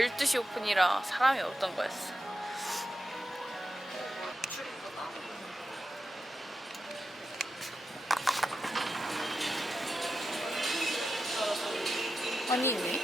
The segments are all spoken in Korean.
12시 오픈이라 사람이 없던 거였어. 많이 있네.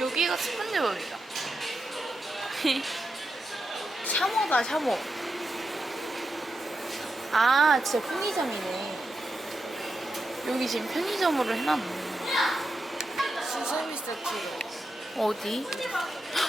여기가 스펀지밥이다. 샤머다, 샤머. 아, 진짜 편의점이네. 여기 지금 편의점으로 해놨네. 어디?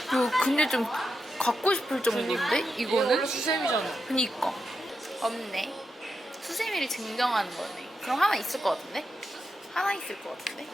이거 근데 좀 갖고 싶을 정도인데? 이거는? 수세미잖아 그니까. 없네. 수세미를 증정하는 거네. 그럼 하나 있을 것 같은데? 하나 있을 것 같은데?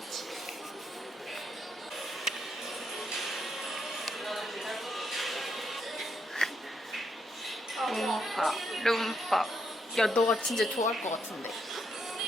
룸파, 룸파. 야, 너가 진짜 좋아할 것 같은데.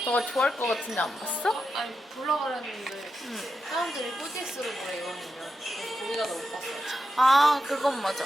너가 좋아할 것 같은데 안 봤어? 아니 보려고 그랬는데 응. 사람들이 4DX로 보래 이거는요 거기다가 못 봤어요 아, 그건 맞아.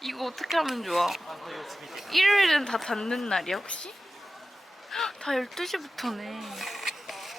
이거 어떻게 하면 좋아? 일요일은 다 닫는 날이야, 혹시? 헉, 다 12시부터네.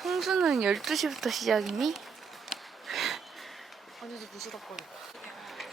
홍수는 12시부터 시작이니? 완전 부시덕거려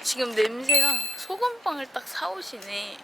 지금 냄새가 소금빵을 딱 사오시네.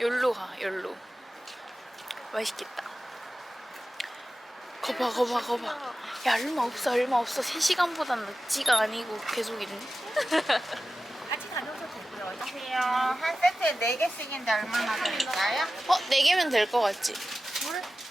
열로 가, 열로. 맛있겠다. 거봐, 거봐, 거봐. 야, 얼마 없어, 얼마 없어. 3시간보단 늦지가 아니고 계속 있네. 같이 다녀오셔도 되고요. 안녕하세요. 한 세트에 4개씩인데 얼마나 드릴까요? 어, 4개면 될 것 같지? 오.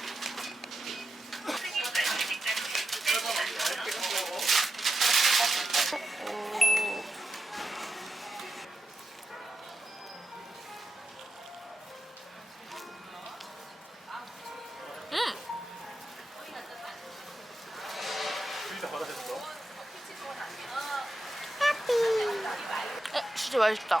진짜 맛있다.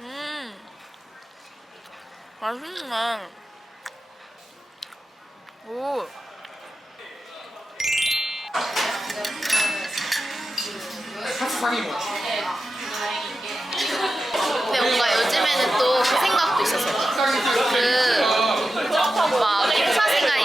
음, 맛있네. 오. 근데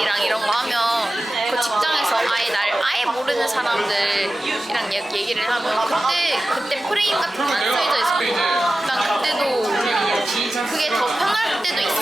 사 생활이랑 이런 거 하면 그 직장에서 아예 날 아예 모르는 사람들이랑 얘- 얘기를 하면 그때 그때 프레임 같은 거 안 써져 있어. 난 그때도 그게 더 편할 때도 있어.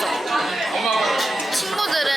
친구들은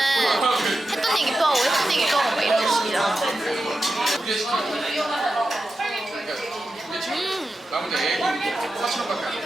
했던 얘기 또 하고 했던 얘기 또 하고 막 이런 식이잖아. 음. 나머지 애기 4천 원밖에 안 돼.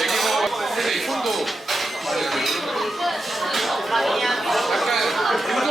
애기 근데 이 손도 약간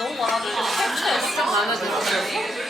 너무 많아지고 엄청 많아지고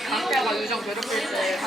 강태가 유정 괴롭힐 때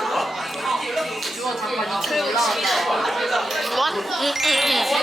유원 잠깐 2초에 올라갔다 주원? 응, 응, 응.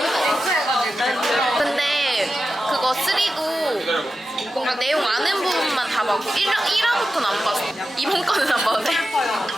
근데 그거 3도 뭔가 내용 아는 부분만 다 봤고 1화, 1화부터는 안 봤어. 이번 거는 안 봐도 돼?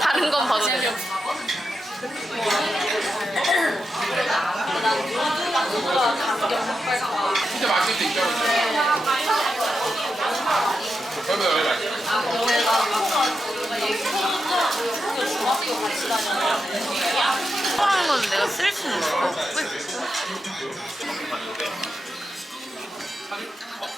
다른 건 봐도 돼. 진짜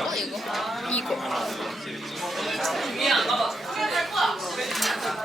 이거 이거. 이거.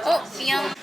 어 미안.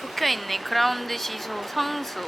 적혀 있네. 그라운드 시소 성수.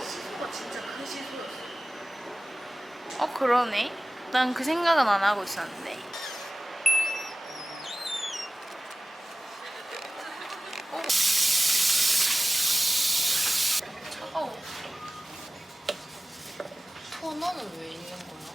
진짜 그 시소였어. 어 그러네. 난 그 생각은 안 하고 있었는데. 어. 차가워. 토너는 왜 있는 거야?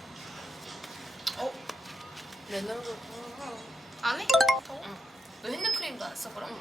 어? 내 얼굴 토너. 안 해? 응. 너 핸드크림도 안 써 그럼?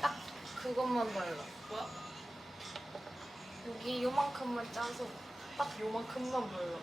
딱 그것만 발라. 뭐야? 여기 요만큼만 짜서 딱 요만큼만 발라.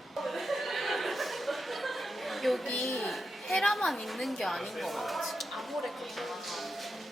여기 헤라만 있는 게 아닌 것 같지. 아무래도 제가 감사합니다.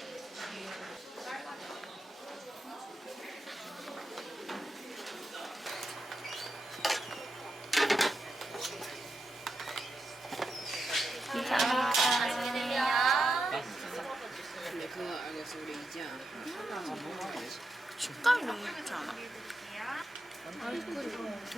근데 그거 알겠어 우리 이제 하나만 먹어야지 식감이 너무 좋지 않아?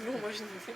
너무 맛있는데?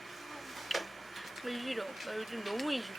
왜 싫어? 나 요즘 너무 싫어.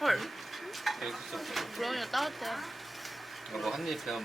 헐, 브라우니가 따뜻해. 이거 한입 배워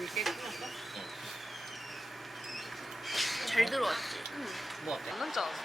이게 끝났어? 잘 들어왔지? 뭐 어때? 장난치 않았어?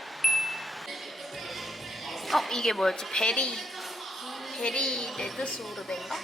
어, 이게 뭐였지? 베리, 베리 레드 소르베인가?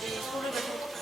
베리 소르베.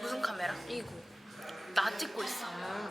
무슨 카메라? 이거. 나 찍고 있어.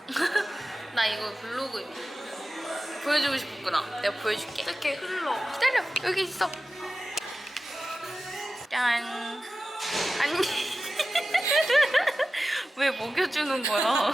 나 이거 블로그 보여주고 싶었구나. 내가 보여줄게. 이렇게 흘러. 기다려. 여기 있어. 짠. 아니. 왜 먹여주는 거야?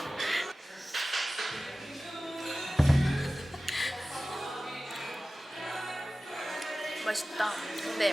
맛있다. 근데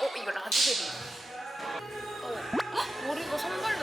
어 이거 라즈베리. 어 헉, 머리가 선발렸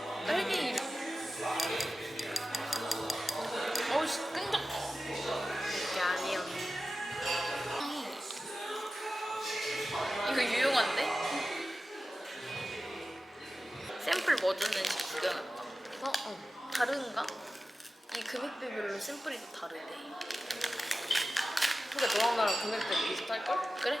금액대 비슷할걸? 그래?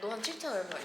너 한 7천 얼마야?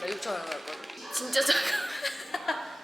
나 6천 얼마일걸? 진짜 작아.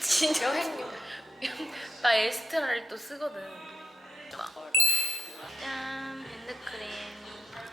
진짜 여행 나 에스트라를 또 쓰거든. 봐. 짠 핸드크림.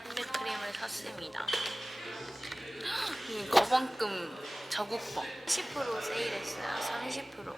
핸드크림을 샀습니다. 이 가방금 자국방 10% 세일했어요. 30%.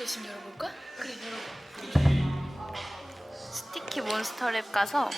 열심히 열어볼까? 그래 열어봐. 스티키 몬스터랩 가서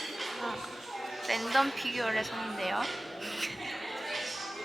랜덤 피규어를 샀는데요.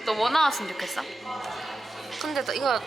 너 뭐 나왔으면 좋겠어? 근데 나 이거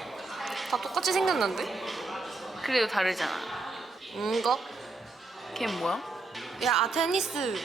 다 똑같이 생겼는데? 그래도 다르잖아. 뭔가? 걔 뭐야? 야, 아, 테니스.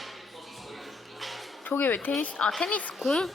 저게 왜 테니스? 아 테니스 공?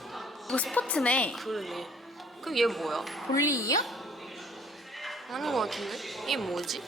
이거 스포츠네. 그러네. 그럼 얘 뭐야? 볼링이야? 아닌 것 같은데? 이게 뭐지?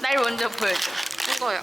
날 먼저 보여줘. 이거야.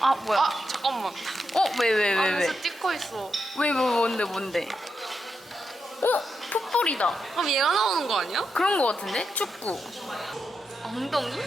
아 뭐야? 아, 잠깐만. 어? 왜 왜 왜 왜? 안에 스티커 있어. 왜, 왜 뭔데 뭔데? 어? 풋볼이다. 그럼 얘가 나오는 거 아니야? 그런 거 같은데? 축구. 엉덩이?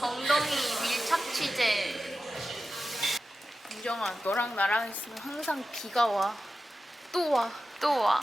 엉덩이 밀착 취재. 유정아, 너랑 나랑 있으면 항상 비가 와. 또 와. 또 와.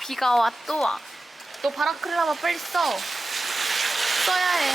비가 와, 또 와. 너 바라클라바 빨리 써. 써야 해.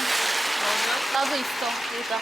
나도 있어, 모자.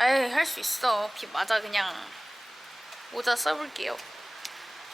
에이, 할 수 있어. 비 맞아, 그냥. 모자 써볼게요.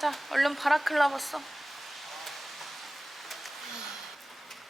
자, 얼른 바라클라바 써.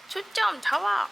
초점 잡아.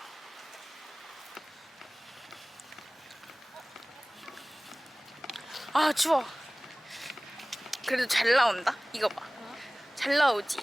아 추워. 그래도 잘 나온다. 이거 봐. 잘 나오지.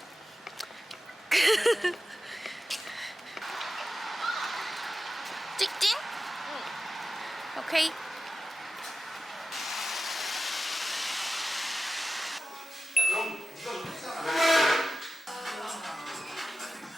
오케이?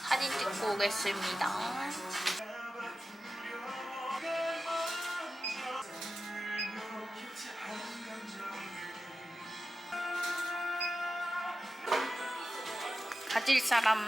사진 찍고 오겠습니다. 가질 사람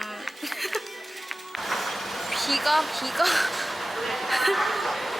비가 비가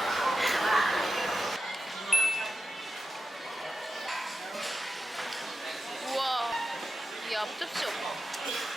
이 앞접시 없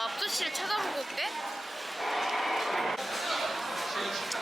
앞접시를 찾아보고 올게.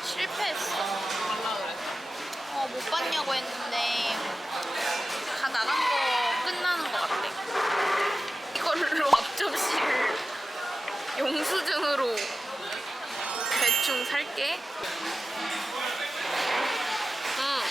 실패했어. 어, 못 봤냐고 했는데 다 나간 거 끝나는 것 같아. 이걸로 앞접시를 영수증으로 대충 살게 응.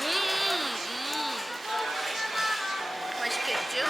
음, 음. 맛있겠죠?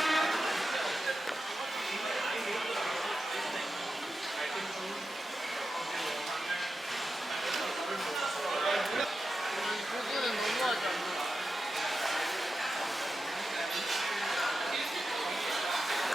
고기는 너무하지 않나?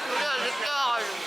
우리가 늦게 와가지고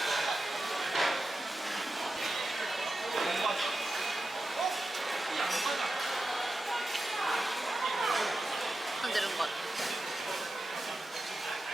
만드는 것 같아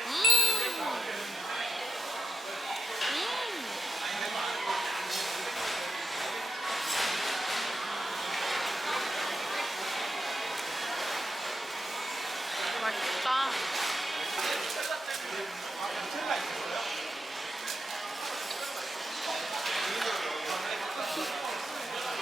음. 음. 맛있다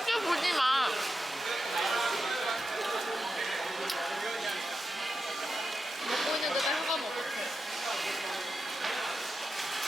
크게 보지 마. 먹고 있는데 다 혀가 어떡해?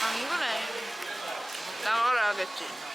안 그래. 나가야겠지.